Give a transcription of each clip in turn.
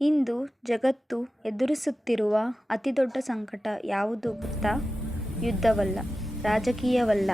ಇಂದು ಜಗತ್ತು ಎದುರಿಸುತ್ತಿರುವ ಅತಿದೊಡ್ಡ ಸಂಕಟ ಯಾವುದು ಗೊತ್ತಾ? ಯುದ್ಧವಲ್ಲ, ರಾಜಕೀಯವಲ್ಲ,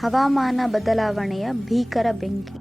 ಹವಾಮಾನ ಬದಲಾವಣೆಯ ಭೀಕರ ಬೆಂಕಿ.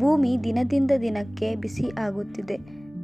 ಭೂಮಿ ದಿನದಿಂದ ದಿನಕ್ಕೆ ಬಿಸಿ ಆಗುತ್ತಿದೆ.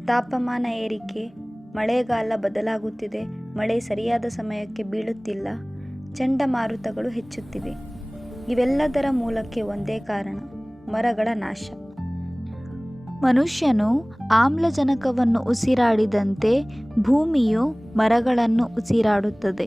ತಾಪಮಾನ ಏರಿಕೆ, ಮಳೆಗಾಲ ಬದಲಾಗುತ್ತಿದೆ, ಮಳೆ ಸರಿಯಾದ ಸಮಯಕ್ಕೆ ಬೀಳುತ್ತಿಲ್ಲ, ಚಂಡಮಾರುತಗಳು ಹೆಚ್ಚುತ್ತಿವೆ. ಇವೆಲ್ಲದರ ಮೂಲಕ್ಕೆ ಒಂದೇ ಕಾರಣ, ಮರಗಳ ನಾಶ. ಮನುಷ್ಯನು ಆಮ್ಲಜನಕವನ್ನು ಉಸಿರಾಡಿದಂತೆ ಭೂಮಿಯು ಮರಗಳನ್ನು ಉಸಿರಾಡುತ್ತದೆ.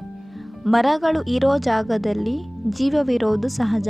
ಮರಗಳು ಇರೋ ಜಾಗದಲ್ಲಿ ಜೀವವಿರೋದು ಸಹಜ.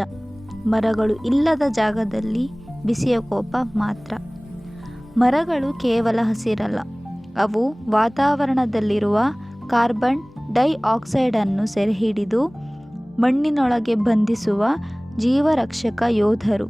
ಮರಗಳು ಇಲ್ಲದ ಜಾಗದಲ್ಲಿ ಬಿಸಿಯ ಕೋಪ ಮಾತ್ರ. ಮರಗಳು ಕೇವಲ ಹಸಿರಲ್ಲ, ಅವು ವಾತಾವರಣದಲ್ಲಿರುವ ಕಾರ್ಬನ್ ಡೈಆಕ್ಸೈಡನ್ನು ಸೆರೆಹಿಡಿದು ಮಣ್ಣಿನೊಳಗೆ ಬಂಧಿಸುವ ಜೀವರಕ್ಷಕ ಯೋಧರು.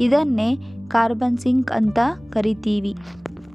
ಇದನ್ನೇ ಕಾರ್ಬನ್ ಸಿಂಕ್ ಅಂತ ಕರೀತೀವಿ.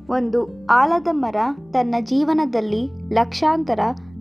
ಒಂದು ಆಲದ ಮರ ತನ್ನ ಜೀವನದಲ್ಲಿ ಲಕ್ಷಾಂತರ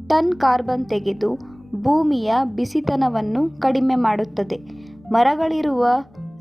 ಟನ್ ಕಾರ್ಬನ್ ತೆಗೆದು ಭೂಮಿಯ ಬಿಸಿತನವನ್ನು ಕಡಿಮೆ ಮಾಡುತ್ತದೆ. ಮರಗಳಿರುವ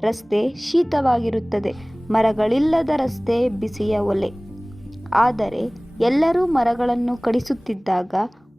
ರಸ್ತೆ ಶೀತವಾಗಿರುತ್ತದೆ, ಮರಗಳಿಲ್ಲದ ರಸ್ತೆ ಬಿಸಿಯ ಒಲೆ. ಆದರೆ ಎಲ್ಲರೂ ಮರಗಳನ್ನು ಕಡಿಸುತ್ತಿದ್ದಾಗ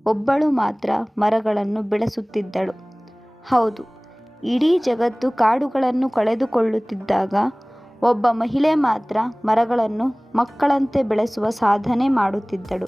ಒಬ್ಬಳು ಮಾತ್ರ ಮರಗಳನ್ನು ಬೆಳೆಸುತ್ತಿದ್ದಳು. ಹೌದು, ಇಡೀ ಜಗತ್ತು ಕಾಡುಗಳನ್ನು ಕಳೆದುಕೊಳ್ಳುತ್ತಿದ್ದಾಗ ಒಬ್ಬ ಮಹಿಳೆ ಮಾತ್ರ ಮರಗಳನ್ನು ಮಕ್ಕಳಂತೆ ಬೆಳೆಸುವ ಸಾಧನೆ ಮಾಡುತ್ತಿದ್ದಳು.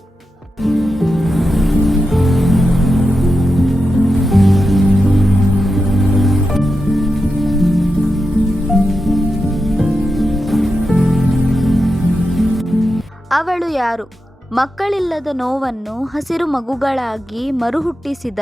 ಅವಳು ಯಾರು? ಮಕ್ಕಳಿಲ್ಲದ ನೋವನ್ನು ಹಸಿರು ಮಗುಗಳಾಗಿ ಮರುಹುಟ್ಟಿಸಿದ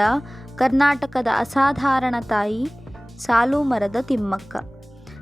ಕರ್ನಾಟಕದ ಅಸಾಧಾರಣ ತಾಯಿ ಸಾಲುಮರದ ತಿಮ್ಮಕ್ಕ.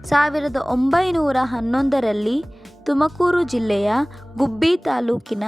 ಸಾವಿರದ ಒಂಬೈನೂರ ಹನ್ನೊಂದರಲ್ಲಿ ತುಮಕೂರು ಜಿಲ್ಲೆಯ ಗುಬ್ಬಿ ತಾಲೂಕಿನ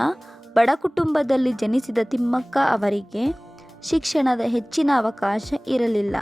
ಬಡ ಕುಟುಂಬದಲ್ಲಿ ಜನಿಸಿದ ತಿಮ್ಮಕ್ಕ ಅವರಿಗೆ ಶಿಕ್ಷಣದ ಹೆಚ್ಚಿನ ಅವಕಾಶ ಇರಲಿಲ್ಲ.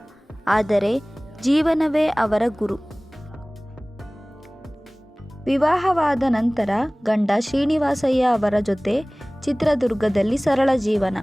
ಆದರೆ ಜೀವನವೇ ಅವರ ಗುರು. ವಿವಾಹವಾದ ನಂತರ ಗಂಡ ಶ್ರೀನಿವಾಸಯ್ಯ ಅವರ ಜೊತೆ ಚಿತ್ರದುರ್ಗದಲ್ಲಿ ಸರಳ ಜೀವನ.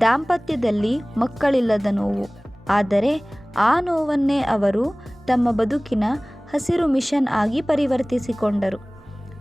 ದಾಂಪತ್ಯದಲ್ಲಿ ಮಕ್ಕಳಿಲ್ಲದ ನೋವು. ಆದರೆ ಆ ನೋವನ್ನೇ ಅವರು ತಮ್ಮ ಬದುಕಿನ ಹಸಿರು ಮಿಷನ್ ಆಗಿ ಪರಿವರ್ತಿಸಿಕೊಂಡರು.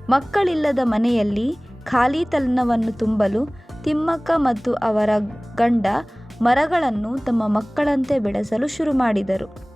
ಮಕ್ಕಳಿಲ್ಲದ ಮನೆಯಲ್ಲಿ ಖಾಲಿ ಖಾಲಿತನವನ್ನು ತುಂಬಲು ತಿಮ್ಮಕ್ಕ ಮತ್ತು ಅವರ ಗಂಡ ಮರಗಳನ್ನು ತಮ್ಮ ಮಕ್ಕಳಂತೆ ಬೆಳೆಸಲು ಶುರು ಮಾಡಿದರು.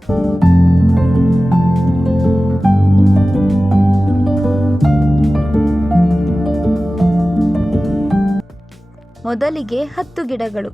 ಮೊದಲಿಗೆ ಹತ್ತು ಗಿಡಗಳು.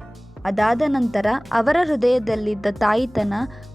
ಅದಾದ ನಂತರ ಅವರ ಹೃದಯದಲ್ಲಿದ್ದ ತಾಯಿತನ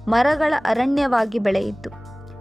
ಮರಗಳ ಅರಣ್ಯವಾಗಿ ಬೆಳೆಯಿತು.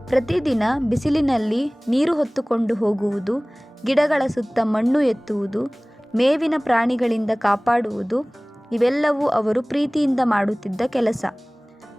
ಪ್ರತಿದಿನ ಬಿಸಿಲಿನಲ್ಲಿ ನೀರು ಹೊತ್ತುಕೊಂಡು ಹೋಗುವುದು, ಗಿಡಗಳ ಸುತ್ತ ಮಣ್ಣು ಎತ್ತುವುದು, ಮೇವಿನ ಪ್ರಾಣಿಗಳಿಂದ ಕಾಪಾಡುವುದು ಇವೆಲ್ಲವೂ ಅವರು ಪ್ರೀತಿಯಿಂದ ಮಾಡುತ್ತಿದ್ದ ಕೆಲಸ.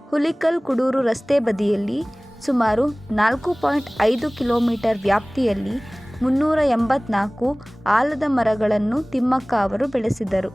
ಹುಲಿಕಲ್ ಕುಡೂರು ರಸ್ತೆ ಬದಿಯಲ್ಲಿ ಸುಮಾರು ನಾಲ್ಕು ಪಾಯಿಂಟ್ ಐದು ಕಿಲೋಮೀಟರ್ ವ್ಯಾಪ್ತಿಯಲ್ಲಿ ಮುನ್ನೂರ ಎಂಬತ್ನಾಲ್ಕು ಆಲದ ಮರಗಳನ್ನು ತಿಮ್ಮಕ್ಕ ಅವರು ಬೆಳೆಸಿದರು.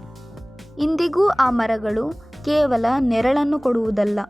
ಇಂದಿಗೂ ಆ ಮರಗಳು ಕೇವಲ ನೆರಳನ್ನು ಕೊಡುವುದಲ್ಲ,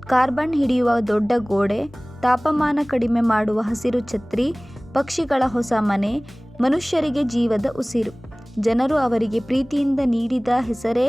ಕಾರ್ಬನ್ ಹಿಡಿಯುವ ದೊಡ್ಡ ಗೋಡೆ, ತಾಪಮಾನ ಕಡಿಮೆ ಮಾಡುವ ಹಸಿರು ಛತ್ರಿ, ಪಕ್ಷಿಗಳ ಹೊಸ ಮನೆ, ಮನುಷ್ಯರಿಗೆ ಜೀವದ ಉಸಿರು. ಜನರು ಅವರಿಗೆ ಪ್ರೀತಿಯಿಂದ ನೀಡಿದ ಹೆಸರೇ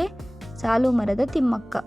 ಸಾಲು ಮರದ ತಿಮ್ಮಕ್ಕ.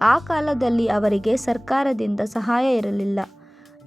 ಆ ಕಾಲದಲ್ಲಿ ಅವರಿಗೆ ಸರ್ಕಾರದಿಂದ ಸಹಾಯ ಇರಲಿಲ್ಲ,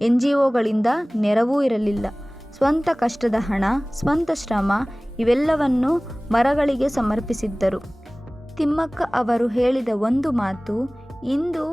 ಎನ್ ಜಿ ಒಗಳಿಂದ ನೆರವೂ ಇರಲಿಲ್ಲ. ಸ್ವಂತ ಕಷ್ಟದ ಹಣ, ಸ್ವಂತ ಶ್ರಮ ಇವೆಲ್ಲವನ್ನು ಮರಗಳಿಗೆ ಸಮರ್ಪಿಸಿದ್ದರು. ತಿಮ್ಮಕ್ಕ ಅವರು ಹೇಳಿದ ಒಂದು ಮಾತು ಇಂದು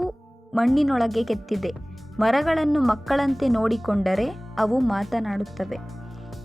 ಮಣ್ಣಿನೊಳಗೆ ಕೆತ್ತಿದೆ. ಮರಗಳನ್ನು ಮಕ್ಕಳಂತೆ ನೋಡಿಕೊಂಡರೆ ಅವು ಮಾತನಾಡುತ್ತವೆ.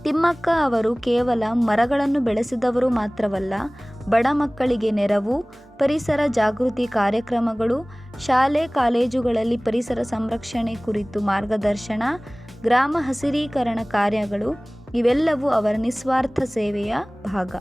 ತಿಮ್ಮಕ್ಕ ಅವರು ಕೇವಲ ಮರಗಳನ್ನು ಬೆಳೆಸಿದವರು ಮಾತ್ರವಲ್ಲ, ಬಡ ಮಕ್ಕಳಿಗೆ ನೆರವು, ಪರಿಸರ ಜಾಗೃತಿ ಕಾರ್ಯಕ್ರಮಗಳು, ಶಾಲೆ ಕಾಲೇಜುಗಳಲ್ಲಿ ಪರಿಸರ ಸಂರಕ್ಷಣೆ ಕುರಿತು ಮಾರ್ಗದರ್ಶನ, ಗ್ರಾಮ ಹಸಿರೀಕರಣ ಕಾರ್ಯಗಳು ಇವೆಲ್ಲವೂ ಅವರ ನಿಸ್ವಾರ್ಥ ಸೇವೆಯ ಭಾಗ.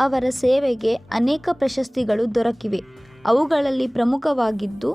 ಅವರ ಸೇವೆಗೆ ಅನೇಕ ಪ್ರಶಸ್ತಿಗಳು ದೊರಕಿವೆ. ಅವುಗಳಲ್ಲಿ ಪ್ರಮುಖವಾಗಿದ್ದು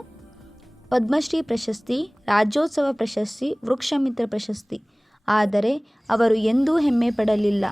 ಪದ್ಮಶ್ರೀ ಪ್ರಶಸ್ತಿ, ರಾಜ್ಯೋತ್ಸವ ಪ್ರಶಸ್ತಿ, ವೃಕ್ಷಮಿತ್ರ ಪ್ರಶಸ್ತಿ. ಆದರೆ ಅವರು ಎಂದೂ ಹೆಮ್ಮೆ ಪಡಲಿಲ್ಲ.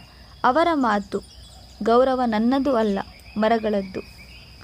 ಅವರ ಮಾತು, ಗೌರವ ನನ್ನದು ಅಲ್ಲ, ಮರಗಳದ್ದು.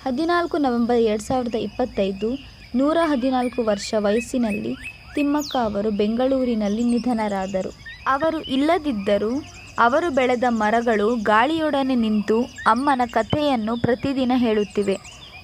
ಹದಿನಾಲ್ಕು ನವೆಂಬರ್ ಎರಡು ಸಾವಿರದ ಇಪ್ಪತ್ತೈದು ನೂರ ಹದಿನಾಲ್ಕು ವರ್ಷ ವಯಸ್ಸಿನಲ್ಲಿ ತಿಮ್ಮಕ್ಕ ಅವರು ಬೆಂಗಳೂರಿನಲ್ಲಿ ನಿಧನರಾದರು. ಅವರು ಇಲ್ಲದಿದ್ದರೂ ಅವರು ಬೆಳೆದ ಮರಗಳು ಗಾಳಿಯೊಡನೆ ನಿಂತು ಅಮ್ಮನ ಕಥೆಯನ್ನು ಪ್ರತಿದಿನ ಹೇಳುತ್ತಿವೆ.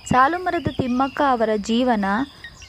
ಸಾಲುಮರದ ತಿಮ್ಮಕ್ಕ ಅವರ ಜೀವನ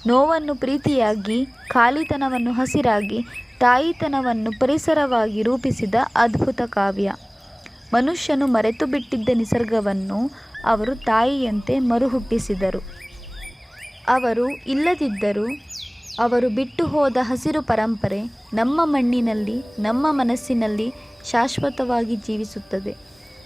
ನೋವನ್ನು ಪ್ರೀತಿಯಾಗಿ, ಖಾಲಿತನವನ್ನು ಹಸಿರಾಗಿ, ತಾಯಿತನವನ್ನು ಪರಿಸರವಾಗಿ ರೂಪಿಸಿದ ಅದ್ಭುತ ಕಾವ್ಯ ಮನುಷ್ಯನು ಮರೆತು ಬಿಟ್ಟಿದ್ದ ನಿಸರ್ಗವನ್ನು ಅವರು ತಾಯಿಯಂತೆ ಮರುಹುಟ್ಟಿಸಿದರು ಅವರು ಇಲ್ಲದಿದ್ದರೂ ಅವರು ಬಿಟ್ಟು ಹೋದ ಹಸಿರು ಪರಂಪರೆ ನಮ್ಮ ಮಣ್ಣಿನಲ್ಲಿ, ನಮ್ಮ ಮನಸ್ಸಿನಲ್ಲಿ ಶಾಶ್ವತವಾಗಿ ಜೀವಿಸುತ್ತದೆ.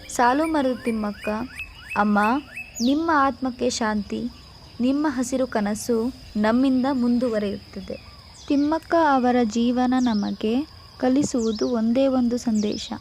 ಸಾಲು ಮರದ ತಿಮ್ಮಕ್ಕ, ಅಮ್ಮ, ನಿಮ್ಮ ಆತ್ಮಕ್ಕೆ ಶಾಂತಿ, ನಿಮ್ಮ ಹಸಿರು ಕನಸು ನಮ್ಮಿಂದ ಮುಂದುವರಿಯುತ್ತದೆ. ತಿಮ್ಮಕ್ಕ ಅವರ ಜೀವನ ನಮಗೆ ಕಲಿಸುವುದು ಒಂದೇ ಒಂದು ಸಂದೇಶ.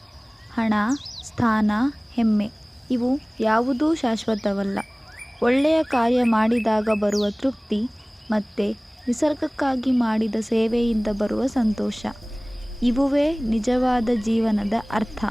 ಹಣ, ಸ್ಥಾನ, ಹೆಮ್ಮೆ, ಇವು ಯಾವುದೂ ಶಾಶ್ವತವಲ್ಲ. ಒಳ್ಳೆಯ ಕಾರ್ಯ ಮಾಡಿದಾಗ ಬರುವ ತೃಪ್ತಿ ಮತ್ತು ನಿಸರ್ಗಕ್ಕಾಗಿ ಮಾಡಿದ ಸೇವೆಯಿಂದ ಬರುವ ಸಂತೋಷ. ಇವುವೇ ನಿಜವಾದ ಜೀವನದ ಅರ್ಥ.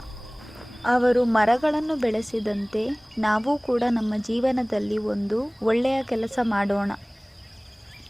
ಅವರು ಮರಗಳನ್ನು ಬೆಳೆಸಿದಂತೆ ನಾವು ಕೂಡ ನಮ್ಮ ಜೀವನದಲ್ಲಿ ಒಂದು ಒಳ್ಳೆಯ ಕೆಲಸ ಮಾಡೋಣ.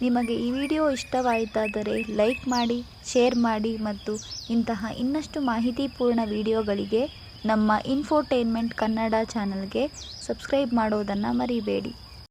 ನಿಮಗೆ ಈ ವಿಡಿಯೋ ಇಷ್ಟವಾಯಿತಾದರೆ ಲೈಕ್ ಮಾಡಿ, ಶೇರ್ ಮಾಡಿ ಮತ್ತು ಇಂತಹ ಇನ್ನಷ್ಟು ಮಾಹಿತಿಪೂರ್ಣ ವಿಡಿಯೋಗಳಿಗೆ ನಮ್ಮ ಇನ್ಫೋಟೈನ್ಮೆಂಟ್ ಕನ್ನಡ ಚಾನಲ್ಗೆ ಸಬ್ಸ್ಕ್ರೈಬ್ ಮಾಡೋದನ್ನು ಮರಿಬೇಡಿ.